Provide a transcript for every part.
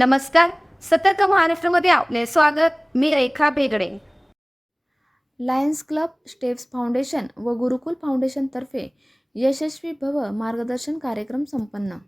नमस्कार. सतर्क महाराष्ट्रामध्ये आपले स्वागत. मी Rekha Begde lions club steps foundation व गुरुकुल फाउंडेशनतर्फे यशस्वी भव मार्गदर्शन कार्यक्रम संपन्न.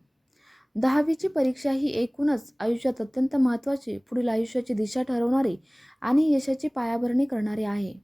दहावीची परीक्षा ही एकूणच आयुष्यात अत्यंत महत्त्वाची पुढील आयुष्याची दिशा ठरवणारी आणि यशाची पायाभरणी करणारी आहे.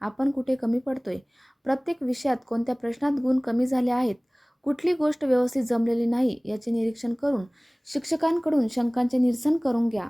आपण कुठे कमी पडतोय? प्रत्येक विषयात कोणत्या प्रश्नात गुण कमी झाले आहेत? कुठली गोष्ट व्यवस्थित जमलेली नाही याचे निरीक्षण करून शिक्षकांकडून शंकांचे निरसन करून घ्या.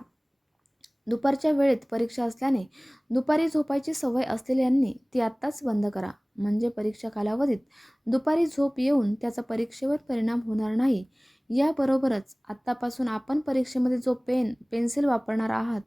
दुपारच्या वेळेत परीक्षा असल्याने दुपारी झोपायची सवय असलेल्यांनी ती आत्ताच बंद करा. म्हणजे परीक्षा कालावधीत दुपारी झोप येऊन त्याचा परीक्षेवर परिणाम होणार नाही. याबरोबरच आत्तापासून आपण परीक्षेमध्ये जो पेन पेन्सिल वापरणार आहात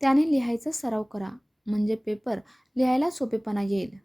त्याने लिहायचा सराव करा. म्हणजे पेपर लिहायला सोपेपणा येईल.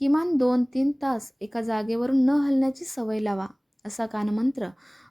किमान दोन तीन तास एका जागेवरून न हलण्याची सवय लावा असा कानमंत्र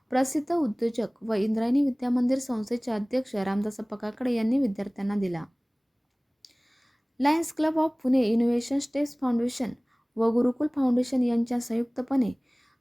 प्रसिद्ध उद्योजक व इंद्रायणी विद्यामंदिर संस्थेचे अध्यक्ष रामदास पकाकडे यांनी विद्यार्थ्यांना दिला. Lions club of Pune innovation steps foundation व गुरुकुल फाउंडेशन यांच्या संयुक्तपणे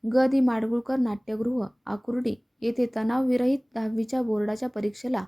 ग दि माडगुळकर नाट्यगृह आकुर्डी येथे तणावविरहित दहावीच्या बोर्डाच्या परीक्षेला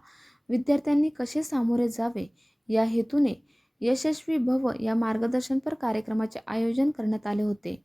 विद्यार्थ्यांनी कसे सामोरे जावे या हेतूने यशस्वी भव या मार्गदर्शनपर कार्यक्रमाचे आयोजन करण्यात आले होते.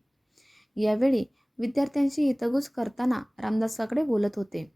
यावेळी विद्यार्थ्यांशी हितगुज करताना रामदास साकडे बोलत होते.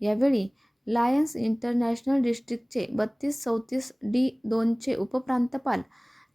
यावेळी लायन्स इंटरनॅशनल डिस्ट्रिक्टचे बत्तीस चौतीस डी दोनचे उपप्रांतपाल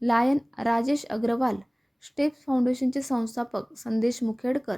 लायन राजेश अग्रवाल स्टेप्स फाउंडेशनचे संस्थापक संदेश मुखेडकर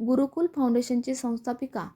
गुरुकुल फाउंडेशनची संस्थापिका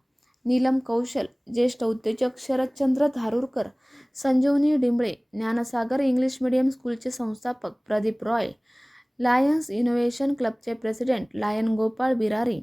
नीलम कौशल ज्येष्ठ उद्योजक शरदचंद्र धारूरकर संजीवनी डिंबळे ज्ञानसागर इंग्लिश मिडियम स्कूलचे संस्थापक प्रदीप रॉय लायन्स इनोव्हेशन क्लबचे प्रेसिडेंट लायन गोपाळ बिरारी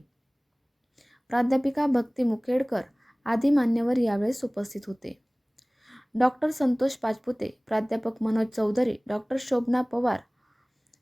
प्राध्यापिका भक्ती मुखेडकर आदी मान्यवर यावेळेस उपस्थित होते. डॉक्टर संतोष पाचपुते प्राध्यापक मनोज चौधरी डॉक्टर शोभना पवार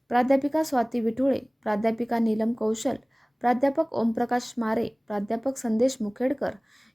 प्राध्यापिका स्वाती विठुळे प्राध्यापिका नीलम कौशल प्राध्यापक ओमप्रकाश मारे प्राध्यापक संदेश मुखेडकर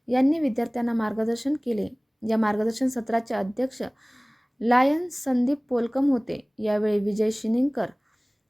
यांनी विद्यार्थ्यांना मार्गदर्शन केले. या मार्गदर्शन सत्राचे अध्यक्ष लायन संदीप पोलकम होते. यावेळी विजय शिनिंगकर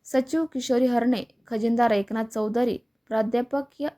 सचिव किशोरी हरणे खजिनदार एकनाथ चौधरी प्राध्यापक य-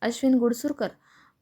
अश्विन गुडसुरकर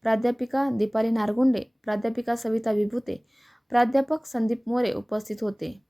प्राध्यापिका दीपाली नारगुंडे प्राध्यापिका सविता विभूते प्राध्यापक संदीप मोरे उपस्थित होते.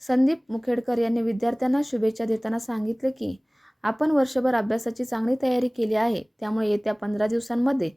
संदीप मुखेडकर यांनी विद्यार्थ्यांना शुभेच्छा देताना सांगितले की आपण वर्षभर अभ्यासाची चांगली तयारी केली आहे त्यामुळे येत्या पंधरा दिवसांमध्ये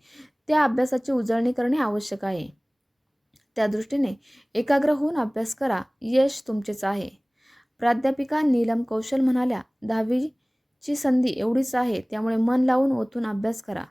त्या अभ्यासाची उजळणी करणे आवश्यक आहे. त्या दृष्टीने एकाग्र होऊन अभ्यास करा यश तुमचेच आहे. प्राध्यापिका नीलम कौशल म्हणाल्या दहावीची संधी एवढीच आहे त्यामुळे मन लावून ओतून अभ्यास करा.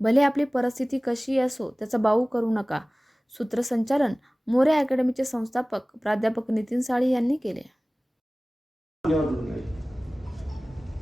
भले आपली परिस्थिती कशी असो त्याचा बाऊ करू नका. सूत्रसंचालन मोरे अकॅडमीचे संस्थापक प्राध्यापक नितीन साळी यांनी केले. धन्यवाद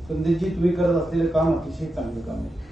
संदेशजी तुम्ही करत असलेलं काम अतिशय चांगलं काम आहे.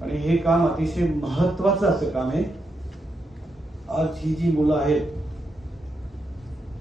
आणि हे काम अतिशय महत्वाचं असं काम आहे. आज ही जी मुलं आहेत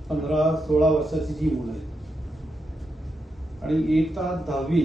पंधरा सोळा वर्षाची जी मुलं आहेत आणि येता दहावी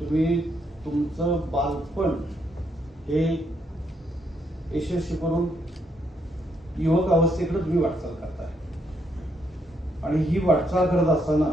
तुम्ही तुमचं बालपण हे यशस्वी करून युवक अवस्थेकडे तुम्ही वाटचाल करताय. आणि ही वाटचाल करत असताना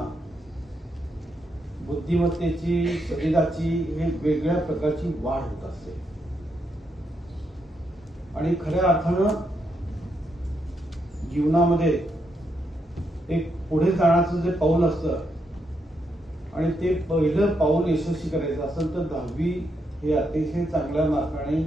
बुद्धिमत्तेची शरीराची हे वेगळ्या प्रकारची वाढ होत असते. आणि खऱ्या अर्थानं जीवनामध्ये एक पुढे जाण्याचं जे पाऊल असतं आणि ते पहिलं पाऊल यशस्वी करायचं असेल तर दहावी हे अतिशय चांगल्या मार्गाने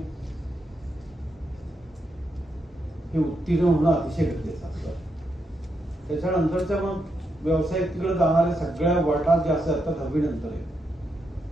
हे उत्तीर्ण होणं अतिशय गरजेचं असतं. त्याच्यानंतरच्या मग व्यवसायाकडे जाणाऱ्या सगळ्या वाटा ज्या असतात तर दहावी नंतर आहे.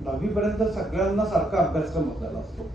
दहावी पर्यंत सगळ्यांना सारखा अभ्यासक्रम असायला असतो.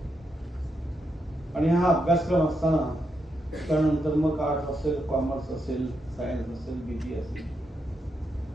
आणि हा अभ्यासक्रम असताना त्यानंतर मग आर्ट असेल कॉमर्स असेल सायन्स असेल बी असेल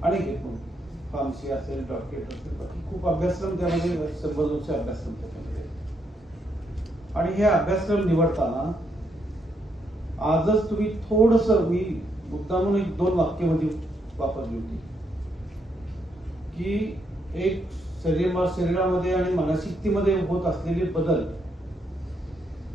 आणि एकूण फार्मसी असेल डॉक्टरेट असेल बाकी खूप अभ्यासक्रम त्यामध्ये शंभर दोनशे अभ्यासक्रम त्याच्यामध्ये. आणि हे अभ्यासक्रम निवडताना आजच तुम्ही थोडस मी मुद्दामून एक दोन वाक्यामध्ये वापरली होती. की एक शरीर शरीरामध्ये आणि मानसिकतेमध्ये होत असलेले बदल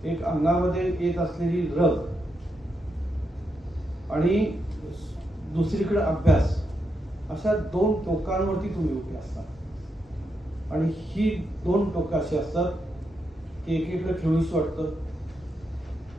एक अंगामध्ये येत असलेली रग आणि दुसरीकडे अभ्यास अशा दोन टोकांवरती तुम्ही उभे असता. आणि ही दोन टोकं अशी असतात की एकीकडे खेळूस वाटतं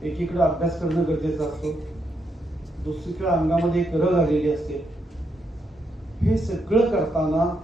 एकीकडे अभ्यास करणं गरजेचं असतं. दुसरीकडे अंगामध्ये एक रग आलेली असते. हे सगळं करताना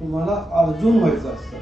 तुम्हाला अर्जुन व्हायचं असतं.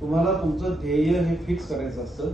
तुम्हाला तुमचं ध्येय हे फिक्स करायचं असतं.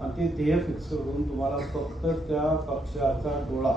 आणि ते ध्येय फिक्स करून तुम्हाला फक्त त्या पक्षाचा डोळा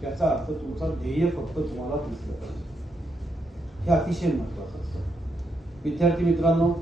त्याचा अर्थ तुमचा ध्येय फक्त तुम्हाला दिसलं पाहिजे. हे अतिशय महत्वाचं असतं. विद्यार्थी मित्रांनो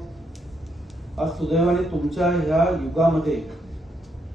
आज सुदैवाने तुमच्या ह्या युगामध्ये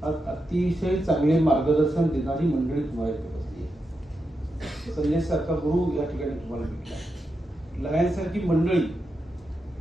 अतिशय चांगले मार्गदर्शन देणारी मंडळी तुम्हाला इथे बसली आहे. संजय सारखा गुरु या ठिकाणी तुम्हाला भेटला लायनसारखी मंडळी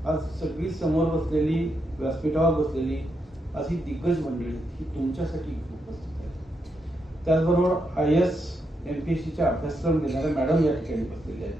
आज सगळी समोर बसलेली व्यासपीठावर बसलेली अशी दिग्गज मंडळी ही तुमच्यासाठी उपस्थित आहे त्याचबरोबर I S M P S सीचा अभ्यासक्रम देणाऱ्या मॅडम या ठिकाणी बसलेल्या आहेत.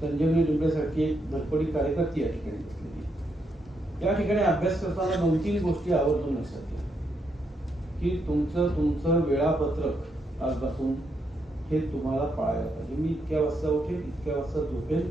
संजीवनी डुंबेसारखी एक धडपडी कार्यकर्ती या ठिकाणी बसलेली या ठिकाणी अभ्यास करताना दोन तीन गोष्टी आवर्जून असतात की तुमचं तुमचं वेळापत्रक आजपासून हे तुम्हाला पाळायला पाहिजे. मी इतक्या वाजता उठेल इतक्या वाजता झोपेल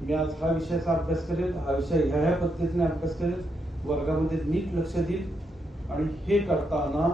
मी आज हा विषयाचा अभ्यास करेल हा विषय ह्या ह्या पद्धतीने अभ्यास करेल वर्गामध्ये नीट लक्ष देईल आणि हे करताना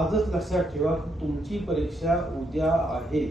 आजच लक्षात ठेवा तुमची परीक्षा उद्या आहे.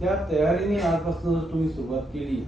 त्या तयारीने आजपासून जर तुम्ही सुरुवात केली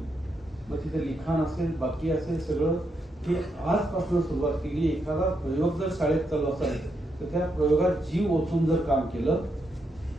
मग तिथे लिखाण असेल बाकी असेल सगळं हे आजपासून सुरुवात केली एखादा प्रयोग जर शाळेत चालू असेल तर त्या प्रयोगात जीव ओतून जर काम केलं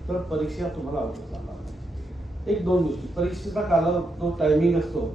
तर परीक्षा तुम्हाला अवघड जाणार एक दोन गोष्टी. परीक्षेचा काल जो टायमिंग असतो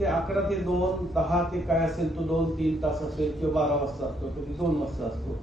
ते अकरा ते दोन दहा ते काय असेल तो दोन तीन तास असेल किंवा बारा वाजता असतो कधी दोन वाजता असतो.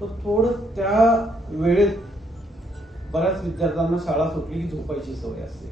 तर थोडं त्या वेळेत बऱ्याच विद्यार्थ्यांना शाळा सुटली की झोपायची सवय असते.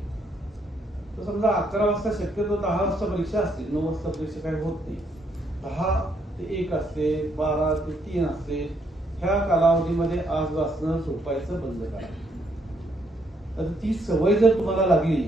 तर समजा अकरा वाजता शक्यतो दहा वाजता परीक्षा असते. नऊ वाजता परीक्षा काही होत नाही. दहा ते एक असते बारा ते तीन असते. ह्या कालावधीमध्ये आज वाचणं झोपायचं बंद करा. तर ती सवय जर तुम्हाला लागली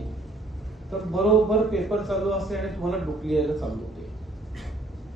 तर बरोबर पेपर चालू असते आणि तुम्हाला डोकली यायला चालू होते.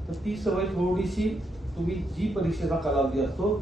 तर ती सवय थोडीशी तुम्ही जी परीक्षेचा कालावधी असतो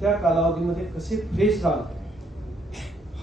त्या कालावधीमध्ये कसे फ्रेश राहाल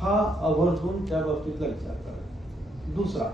हा आवर्जून त्या बाबतीतला विचार करा. दुसरा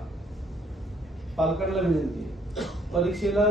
पालकांना विनंती आहे परीक्षेला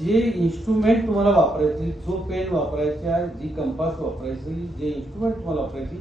जे इन्स्ट्रुमेंट तुम्हाला वापरायचे जो पेन वापरायचा जी कंपास वापरायची जे इन्स्ट्रुमेंट तुम्हाला वापरायची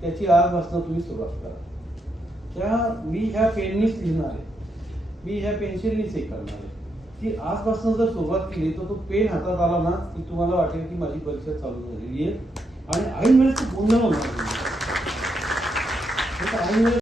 त्याची आजपासून तुम्ही सुरुवात करा. त्या मी ह्या पेननीच लिहिणार आहे. मी ह्या पेन्सिलनीच हे करणार आहे. ती आजपासून जर सुरुवात केली तर तो पेन हातात आला ना की तुम्हाला वाटेल की माझी परीक्षा चालू झालेली आहे. आणि ऐन वेळेस गोंधळ होणार ऐन वेळेस